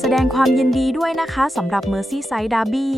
แสดงความยินดีด้วยนะคะสำหรับ Merseyside Derby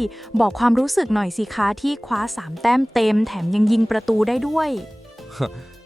บอกความรู้สึกหน่อยสิคะที่คว้า 3 แต้มเต็ม แถมยังยิงประตูได้ด้วย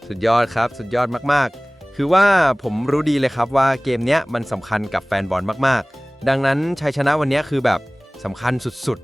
สุดยอดครับ สุดยอดมากๆ คือว่าผมรู้ดีเลยครับว่าเกมเนี้ยมันสำคัญกับแฟนบอลมากๆ ดังนั้นชัยชนะวันนี้คือแบบสำคัญสุด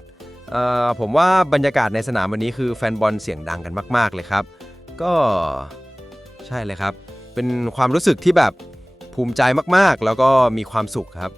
ๆ ผมว่าบรรยากาศในสนามวันนี้คือแฟนบอลเสียงดังกันมาก ๆเลยครับ ก็ใช่เลยครับ เป็นความรู้สึกที่แบบภูมิใจมากๆ แล้วก็มีความสุขครับ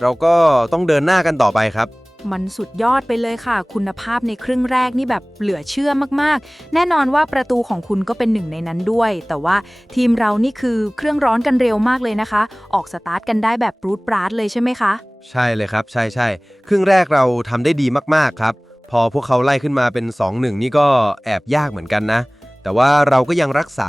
เราก็ต้องเดินหน้ากันต่อไปครับ มันสุดยอดไปเลยค่ะ คุณภาพในครึ่งแรกนี่แบบเหลือเชื่อมากๆ แน่นอนว่าประตูของคุณก็เป็นหนึ่งในนั้นด้วย แต่ว่าทีมเรานี่คือเครื่องร้อนกันเร็วมากเลยนะคะ ออกสตาร์ทกันได้แบบปรูดปราดเลยใช่ไหมคะ ใช่เลยครับ ใช่ใช่ครึ่งแรกเราทำได้ดีมากๆครับ พอพวกเขาไล่ขึ้นมาเป็น 2-1 นี่ก็แอบยากเหมือนกันนะ แต่ว่าเราก็ยังรักษา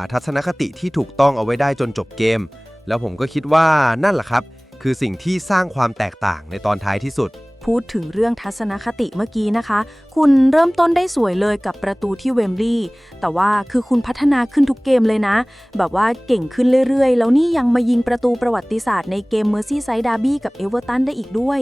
ทัศนคติที่ถูกต้องเอาไว้ได้จนจบเกม แล้วผมก็คิดว่านั่นแหละครับ คือสิ่งที่สร้างความแตกต่างในตอนท้ายที่สุด พูดถึงเรื่องทัศนคติเมื่อกี้นะคะ คุณเริ่มต้นได้สวยเลยกับประตูที่เวมบลีย์แต่ว่าคือคุณพัฒนาขึ้นทุกเกมเลยนะ แบบว่าเก่งขึ้นเรื่อยๆ แล้วนี่ยังมายิงประตูประวัติศาสตร์ในเกม Merseyside Derby กับเอเวอร์ตันได้อีกด้วย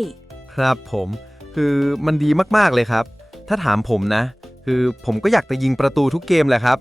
ครับผมคือมันดีมากๆเลยครับ ถ้าถามผมนะ คือผมก็อยากจะยิงประตูทุกเกมแหละครับ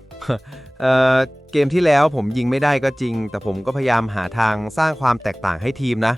เอ่อเกมที่แล้วผมยิงไม่ได้ก็จริง แต่ผมก็พยายามหาทางสร้างความแตกต่างให้ทีมนะ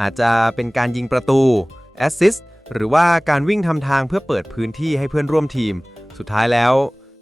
อาจจะเป็นการยิงประตูแอสซิสต์หรือว่าการวิ่งทำทางเพื่อเปิดพื้นที่ให้เพื่อนร่วมทีม สุดท้ายแล้ว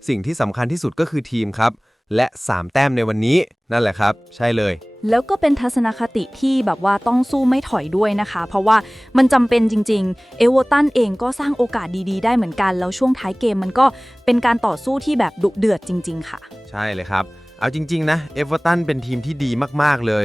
สิ่งที่สำคัญที่สุดก็คือทีมครับ และ 3 แต้มในวันนี้นั่นแหละครับ ใช่เลย แล้วก็เป็นทัศนคติที่แบบว่าต้องสู้ไม่ถอยด้วยนะคะ เพราะว่ามันจำเป็นจริง ๆ เอเวอร์ตันเองก็สร้างโอกาสดีๆ ได้เหมือนกัน แล้วช่วงท้ายเกมมันก็เป็นการต่อสู้ที่แบบดุเดือดจริง ๆ ค่ะ ใช่เลยครับ เอาจริง ๆ นะเอเวอร์ตันเป็นทีมที่ดีมากๆเลย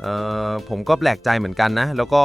เอ่อผมก็แปลกใจเหมือนกันนะ แล้วก็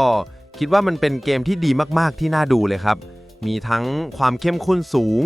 คิดว่ามันเป็นเกมที่ดีมากๆที่น่าดูเลยครับ มีทั้งความเข้มข้นสูง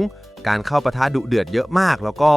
การเข้าปะทะดุเดือดเยอะมาก แล้วก็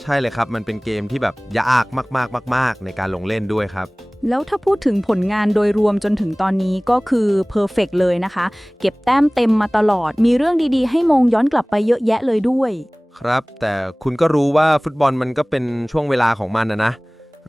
ใช่เลยครับ มันเป็นเกมที่แบบยากมากๆมาก ๆ ในการลงเล่นด้วยครับ แล้วถ้าพูดถึงผลงานโดยรวมจนถึงตอนนี้ก็คือเพอร์เฟกเลยนะคะ เก็บแต้มเต็มมาตลอด มีเรื่องดีๆ ให้มองย้อนกลับไปเยอะแยะเลยด้วย ครับ แต่คุณก็รู้ว่าฟุตบอลมันก็เป็นช่วงเวลาของมันนะนะ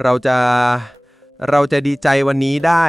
เราจะ เราจะดีใจวันนี้ได้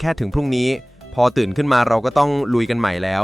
แค่ถึงพรุ่งนี้ พอตื่นขึ้นมาเราก็ต้องลุยกันใหม่แล้ว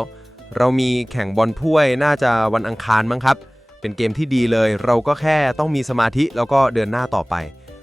เรามีแข่งบอลถ้วยน่าจะวันอังคารมั้งครับ เป็นเกมที่ดีเลย เราก็แค่ต้องมีสมาธิแล้วก็เดินหน้าต่อไป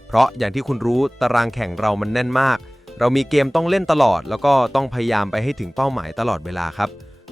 เพราะอย่างที่คุณรู้ตารางแข่งเรามันแน่นมาก เรามีเกมต้องเล่นตลอด แล้วก็ต้องพยายามไปให้ถึงเป้าหมายตลอดเวลาครับ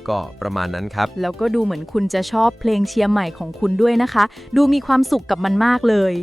ก็ประมาณนั้นครับ แล้วก็ดูเหมือนคุณจะชอบเพลงเชียร์ใหม่ของคุณด้วยนะคะ ดูมีความสุขกับมันมากเลย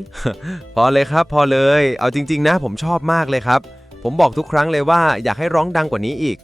พอเลยครับ พอเลย เอาจริง ๆ นะ ผมชอบมากเลยครับ ผมบอกทุกครั้งเลยว่าอยากให้ร้องดังกว่านี้อีก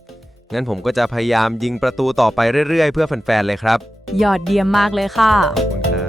งั้นผมก็จะพยายามยิงประตูต่อไปเรื่อยๆ เพื่อแฟนๆเลยครับ ยอดเยี่ยมมากเลยค่ะ ขอบคุณค